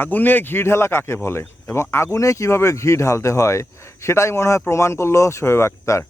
আগুনে ঘি ঢালা কাকে বলে? এবং আগুনে কীভাবে ঘি ঢালতে হয়, সেটাই মনে হয় প্রমাণ করল শোয়েব আক্তার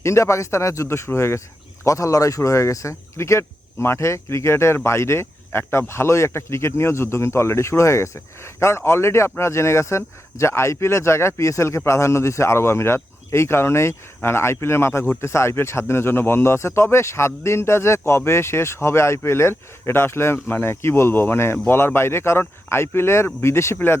ইন্ডিয়া পাকিস্তানের যুদ্ধ শুরু হয়ে গেছে, কথার লড়াই শুরু হয়ে গেছে। ক্রিকেট মাঠে, ক্রিকেটের বাইরে একটা ভালোই একটা ক্রিকেট নিয়েও যুদ্ধ কিন্তু অলরেডি শুরু হয়ে গেছে। কারণ অলরেডি আপনারা জেনে গেছেন যে আইপিএলের জায়গায় পিএসএলকে প্রাধান্য দিয়েছে আরব আমিরাত। এই কারণেই আইপিএলের মাথা ঘুরতেছে, আইপিএল সাত দিনের জন্য বন্ধ আছে। তবে সাত দিনটা যে কবে শেষ হবে আইপিএলের, এটা আসলে মানে কি বলব মানে বলার বাইরে। কারণ আইপিএলের বিদেশি প্লেয়ার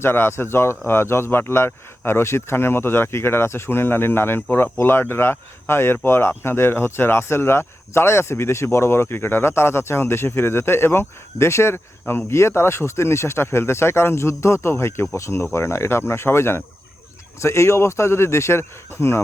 যারা আছে জজ বাটলার রশিদ খানের মতো যারা ক্রিকেটার আছে, সুনীল নারিন পোরা- পোলার্ডরা হ্যাঁ এরপর আপনাদের হচ্ছে রাসেলরা, যারাই আছে বিদেশি বড় বড় ক্রিকেটাররা, তারা চাচ্ছে এখন দেশে ফিরে যেতে এবং দেশের গিয়ে তারা স্বস্তির নিঃশ্বাসটা ফেলতে চায়। কারণ যুদ্ধ তো ভাই কেউ পছন্দ করে না, এটা আপনারা সবাই জানেন। তো এই অবস্থায় যদি দেশের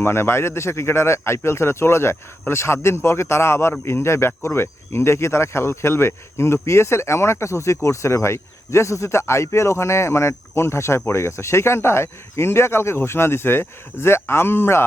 মানে বাইরের দেশের ক্রিকেটাররা আইপিএল ছেড়ে চলে যায়, তাহলে সাত দিন পর কি তারা আবার ইন্ডিয়ায় ব্যাক করবে? ইন্ডিয়ায় কি তারা খেল, খেলবে? কিন্তু পিএসএল এমন একটা সূচি করছে রে ভাই, যে সূচিতে আইপিএল ওখানে মানে কোন ঠাসায় পড়ে গেছে। সেইখানটায় ইন্ডিয়া কালকে ঘোষণা দিছে যে আমরা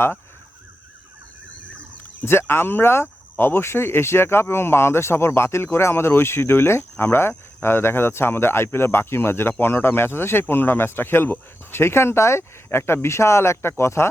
যে আমরা অবশ্যই এশিয়া কাপ এবং বাংলাদেশ সফর বাতিল করে আমাদের ওই শিডিউলে আমরা দেখা যাচ্ছে আমাদের আইপিএলের বাকি ম্যাচ, যেটা পনেরোটা ম্যাচ আছে, সেই পনেরোটা ম্যাচটা খেলব। সেইখানটায় একটা বিশাল একটা কথা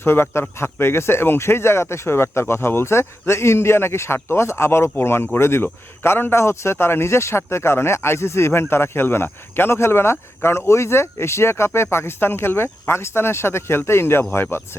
শোয়েব আক্তার ফাঁক পেয়ে গেছে এবং সেই জায়গাতে শোয়েব আক্তার কথা বলছে যে ইন্ডিয়া নাকি স্বার্থবাজ আবারও প্রমাণ করে দিল। কারণটা হচ্ছে তারা নিজের স্বার্থের কারণে আইসিসি ইভেন্ট তারা খেলবে না। কেন খেলবে না? কারণ ওই যে এশিয়া কাপে পাকিস্তান খেলবে, পাকিস্তানের সাথে খেলতে ইন্ডিয়া ভয় পাচ্ছে।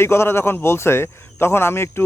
এই কথাটা যখন বলছে, তখন আমি একটু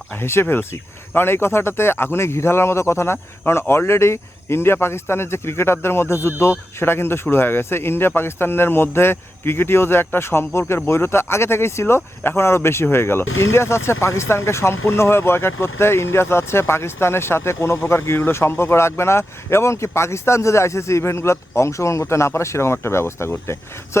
হেসে ফেলছি। কারণ এই কথাটাতে আগুনে ঘি ঢালার মতো কথা না। কারণ অলরেডি ইন্ডিয়া পাকিস্তানের যে ক্রিকেটারদের মধ্যে যুদ্ধ, সেটা কিন্তু শুরু হয়ে গেছে। ইন্ডিয়া পাকিস্তানের মধ্যে ক্রিকেটীয় যে একটা সম্পর্কের বৈরতা আগে থেকেই ছিল, এখন আরও বেশি হয়ে গেল। ইন্ডিয়া চাচ্ছে পাকিস্তানকে সম্পূর্ণভাবে বয়কাট করতে। ইন্ডিয়া চাচ্ছে পাকিস্তানের সাথে কোনো প্রকার ক্রিকেটগুলো সম্পর্ক রাখবে না। এমনকি পাকিস্তান যদি আইসিসি ইভেন্টগুলো অংশগ্রহণ করতে না পারে, সেরকম একটা ব্যবস্থা করতে। সো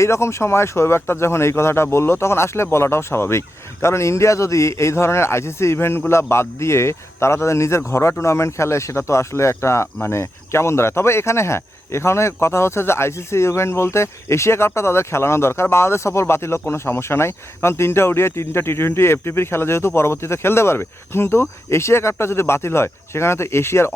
এইরকম সময় শোয়েব আক্তার যখন এই কথাটা বলল, তখন আসলে বলাটাও স্বাভাবিক। কারণ ইন্ডিয়া যদি এই ধরনের আইসিসি ইভেন্টগুলো বাদ দিয়ে তারা তাদের নিজের ঘরোয়া টুর্নামেন্ট খেলে, সেটা তো আসলে একটা মানে কেমন দরকার তবে এখানে হ্যাঁ এখানে কথা হচ্ছে যে আইসিসি ইভেন্ট বলতে এশিয়া কাপটা তাদের খেলানো দরকার। বাংলাদেশ সফর বাতিল কোনো সমস্যা নাই। কারণ তিনটা ওডিআই, তিনটা টি টোয়েন্টি এফটিপির খেলা যেহেতু পরবর্তীতে খেলতে পারবে। কিন্তু এশিয়া কাপটা যদি বাতিল হয় সেখানে তো এশিয়ার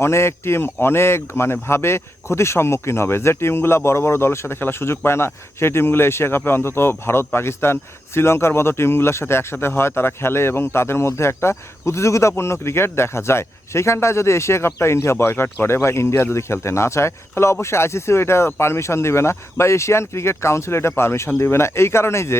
অনেক টিম অনেক মানে ভাবে ক্ষতির সম্মুখীন হবে। যে টিমগুলো বড় বড় দলের সাথে খেলার সুযোগ পায় না, সেই টিমগুলো এশিয়া কাপে অন্তত ভারত, পাকিস্তান, শ্রীলঙ্কার মতো টিমগুলোর সাথে একসাথে হয়, তারা খেলে এবং তাদের মধ্যে একটা প্রতিযোগিতাপূর্ণ ক্রিকেট দেখা যায়। সেইখানটায় যদি এশিয়া কাপটা ইন্ডিয়া বয়কট করে বা ইন্ডিয়া যদি খেলতে না চায়, তাহলে অবশ্যই আইসিসিও এটা পারমিশন দিবে না বা এশিয়ান ক্রিকেট কাউন্সিল এটা পারমিশন দিবে না। এই কারণেই যে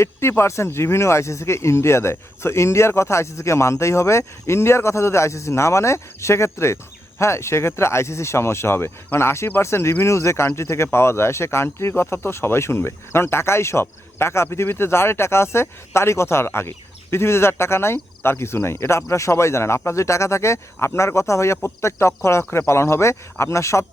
এইট্টি পার্সেন্ট রিভিনিউ আইসিসিকে ইন্ডিয়া দেয়। সো ইন্ডিয়ার কথা আইসিসিকে মানতেই হবে। ইন্ডিয়ার কথা যদি আইসিসি না মানে সেক্ষেত্রে হ্যাঁ সেক্ষেত্রে আইসিসির সমস্যা হবে। কারণ আশি পার্সেন্ট রিভিনিউ যে কান্ট্রি থেকে পাওয়া যায়, সে কান্ট্রির কথা তো সবাই শুনবে। কারণ টাকাই সব। টাকা, পৃথিবীতে যারই টাকা আছে, তারই কথা আর আগে। পৃথিবীতে যার টাকা নাই তার কিছু নাই। এটা আপনারা সবাই জানেন। আপনার যদি টাকা থাকে আপনার কথা ভাইয়া প্রত্যেকটা অক্ষরে অক্ষরে পালন হবে আপনার সব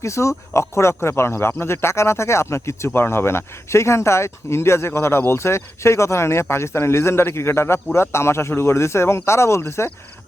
কিছু অক্ষরে অক্ষরে পালন হবে। আপনার যদি টাকা না থাকে আপনার কিচ্ছু পালন হবে না। সেইখানটায় ইন্ডিয়া যে কথাটা বলছে সেই কথাটা নিয়ে পাকিস্তানের লিজেন্ডারি ক্রিকেটাররা পুরো তামাশা শুরু করে দিছে এবং তারা বলতেছে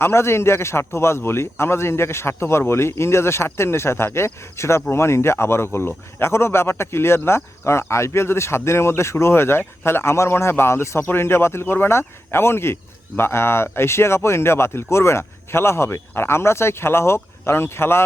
আমরা যে ইন্ডিয়াকে স্বার্থবাজ বলি আমরা যে ইন্ডিয়াকে স্বার্থপর বলি ইন্ডিয়া যে স্বার্থের নেশায় থাকে সেটার প্রমাণ ইন্ডিয়া আবারও করল। এখনও ব্যাপারটা ক্লিয়ার না কারণ আইপিএল যদি সাত দিনের মধ্যে শুরু হয়ে যায় তাহলে আমার মনে হয় বাংলাদেশ সফর ইন্ডিয়া বাতিল করবে না। এমনকি আহ, এশিয়া কাপও ইন্ডিয়া বাতিল করবে না, খেলা হবে। আর আমরা চাই খেলা হোক, কারণ খেলা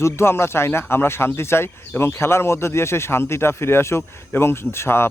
যুদ্ধ আমরা চাই না, আমরা শান্তি চাই এবং খেলার মধ্যে দিয়ে সেই শান্তিটা ফিরে আসুক এবং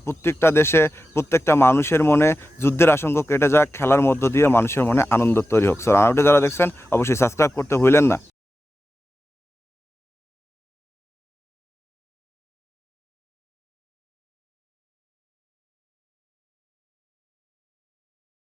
প্রত্যেকটা দেশে, প্রত্যেকটা মানুষের মনে যুদ্ধের আশঙ্ক কেটে যাক, খেলার মধ্য দিয়ে মানুষের মনে আনন্দ তৈরি হোক। সো রানাউটে যারা দেখছেন, অবশ্যই সাবস্ক্রাইব করতে ভুলেন না।